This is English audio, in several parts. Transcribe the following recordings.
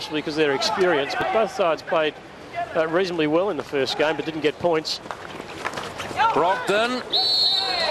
possibly because they're experienced, but both sides played uh, reasonably well in the first game, but didn't get points. Brogdon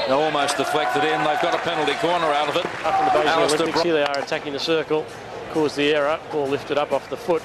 almost deflected in. They've got a penalty corner out of it. Up in the Beijing Alistair Olympics, here they are attacking the circle, caused the error, ball lifted up off the foot.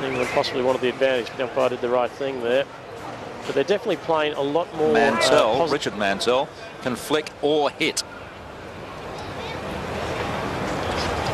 England possibly wanted the advantage, but umpire did the right thing there. But they're definitely playing a lot more. Mantell, uh, Richard Mantell, can flick or hit.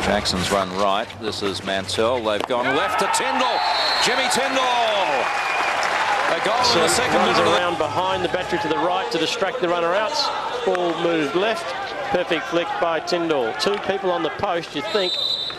Jackson's run right. This is Mantell. They've gone left to Tindall. Jimmy Tindall. A goal so in the second runs around behind the battery to the right to distract the runner-outs. Ball moved left. Perfect flick by Tindall. Two people on the post, you think,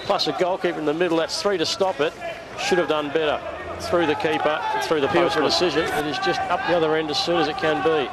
plus a goalkeeper in the middle. That's three to stop it. Should have done better. Through the keeper, through the post decision. It is just up the other end as soon as it can be.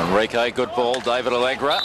Enrique, good ball. David Alegre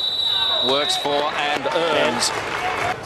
works for and earns.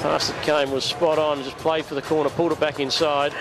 Pass that came was spot on, just played for the corner, pulled it back inside.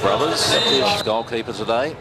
Brothers, goalkeeper today.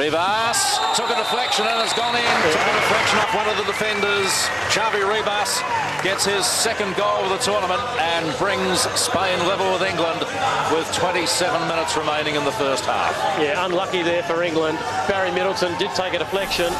Ribas took a deflection and has gone in. Took a deflection off one of the defenders. Xavi Ribas gets his second goal of the tournament and brings Spain level with England with 27 minutes remaining in the first half. Yeah, unlucky there for England. Barry Middleton did take a deflection.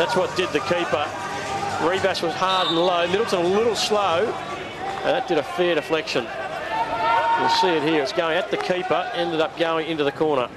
That's what did the keeper. Ribas was hard and low. Middleton a little slow. And that did a fair deflection. You'll see it here. It's going at the keeper, ended up going into the corner.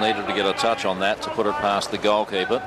Needed to get a touch on that to put it past the goalkeeper.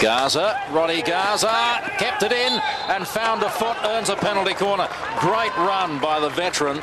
Garza, Roddy Garza, kept it in and found a foot, earns a penalty corner. Great run by the veteran,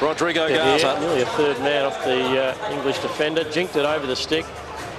Rodrigo yeah, Garza. Yeah, nearly a third man off the uh, English defender, jinked it over the stick,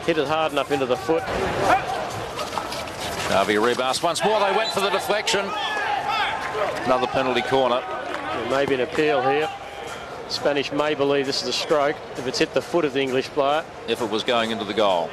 hit it hard enough into the foot. Xavi Ribas once more, they went for the deflection. Another penalty corner. Maybe an appeal here. Spanish may believe this is a stroke if it's hit the foot of the English player. If it was going into the goal.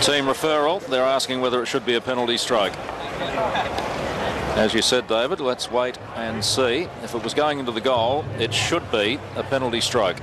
Team referral, they're asking whether it should be a penalty stroke. As you said, David, let's wait and see. If it was going into the goal, it should be a penalty stroke.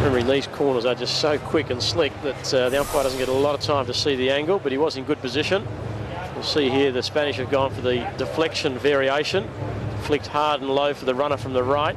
Remembering these corners are just so quick and slick that uh, the umpire doesn't get a lot of time to see the angle, but he was in good position. You'll see here the Spanish have gone for the deflection variation. Flicked hard and low for the runner from the right.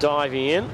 Diving in.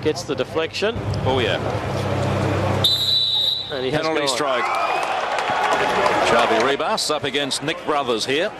Gets the deflection. Oh, yeah. And he has Penalty strike. Charlie Ribas up against Nick Brothers here.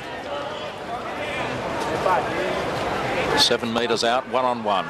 Seven metres out, one on one.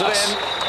It in.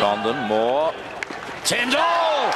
Condon, Moore. Tindall!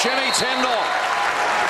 Jimmy Tindall.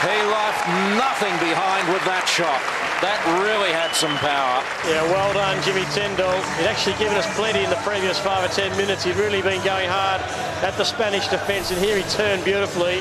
He left nothing behind with that shot. That really had some power. Yeah, well done, Jimmy Tindall. He'd actually given us plenty in the previous five or ten minutes. He'd really been going hard at the Spanish defence, and here he turned beautifully.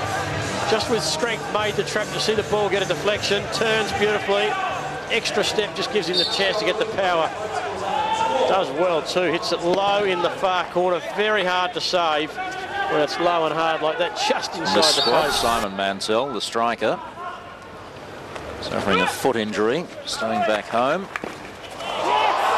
Just with strength made the trap. You see the ball get a deflection, turns beautifully. Extra step just gives him the chance to get the power. Does well too, hits it low in the far corner, very hard to save when it's low and hard like that, just inside the, the post. Simon Mantell, the striker, suffering a foot injury, staying back home.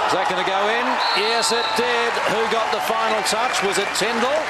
Is that going to go in? Yes, it did. Who got the final touch? Was it Tindall?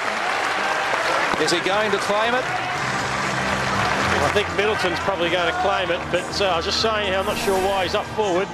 Is he going to claim it? I think Middleton's probably going to claim it, but uh, I was just saying I'm not sure why he's up forward.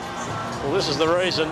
Well, this is the reason.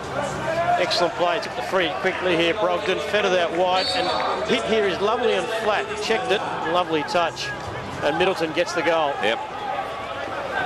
Excellent play. Took the free quickly here. Brogdon fed it out wide. And hit here is lovely and flat. Checked it. Lovely touch. And Middleton gets the goal. Yep.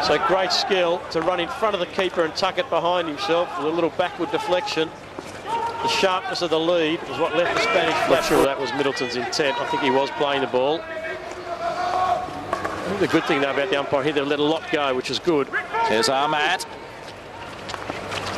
So great skill to run in front of the keeper and tuck it behind himself with a little backward deflection. The sharpness of the lead was what left the Spanish flat. sure that was Middleton's intent. I think he was playing the ball. The good thing though about the umpire here, they let a lot go, which is good. Here's Amat.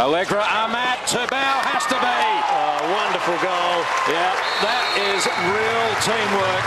Alegre Amat Tubau has to be. Oh, wonderful goal. Yeah, that is real teamwork.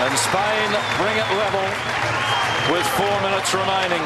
And Spain bring it level with four minutes remaining.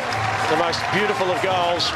The most beautiful of goals.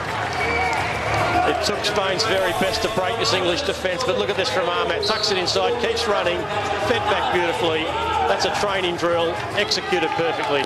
It took Spain's very best to break this English defence, but look at this from Ahmed. Tucks it inside, keeps running, fed back beautifully. That's a training drill, executed perfectly.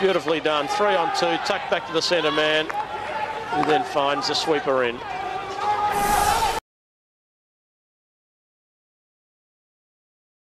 Beautifully done. Three on two, tucked back to the centre man, who then finds the sweeper in.